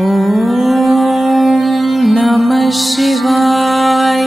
ஓம் நம சிவாய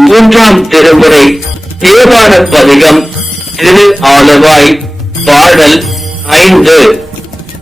மூன்றாம் திருமுறை தேவார பதிகம் திரு ஆலவாய் பாடல் ஐந்து.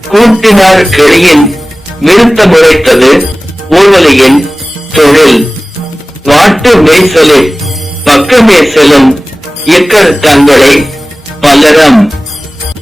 கூட்டினார் கிளியின் நிறுத்த முறைத்தது ஊவலியின் தொழில். வாட்டு மேய்ச்சலில் பக்கமே செல்லும் இக்கர் தங்களை பலரம்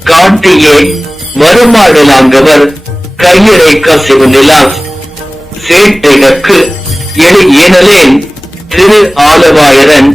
காட்டியே மறுமாடலாங்கவர் கையிறை கசிவு நிலாஸ். சேட்டைகற்கு எளி ஏனலேன் திரு ஆலவாயரன்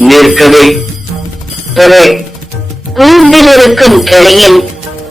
நிற்கவே. ஒரு கூண்டிலிருக்கும் கிளியின்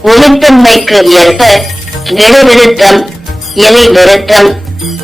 ஒளித்தன்மைக்கு ஏற்ப விடுவிருத்தம் இலை விருத்தம்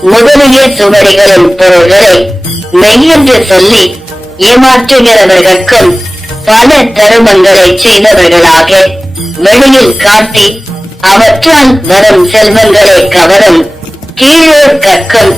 முதலிய சுவடிகளின் பொருள்களை மெய்யென்று சொல்லி ஏமாற்றுகிறவர்களுக்கும் பல தருமங்களை செய்தவர்களாக வெளியில் காட்டி அவற்றால் வரும் செல்வங்களை கவரும். கீழோர் கற்கும்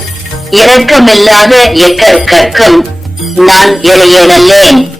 இரக்கமில்லாத எக்கர் கற்கும். நான் எளியனல்லேன்.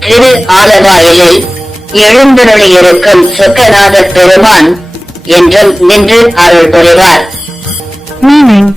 திரு ஆலவாயிலில் எழுந்தருளி இருக்கும் சொக்கநாத பெருமான் என்றும் நின்று அருள் புரிவார். Meaning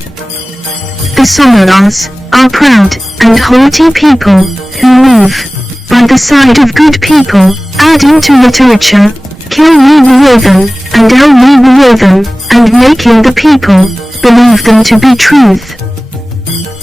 The Sonorans are proud and haughty people who move. By the side of good people, adding to literature, kill me with them, and el me with them, and making the people believe them to be truth.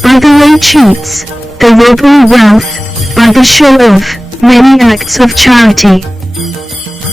By the way cheats, they rob wealth, by the show of many acts of charity.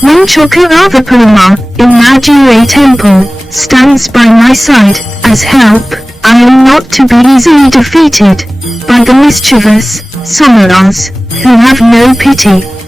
When Chokarava Purma, in Madurai temple, stands by my side, as help, I am not to be easily defeated, by the mischievous, Sonorans, who have no pity.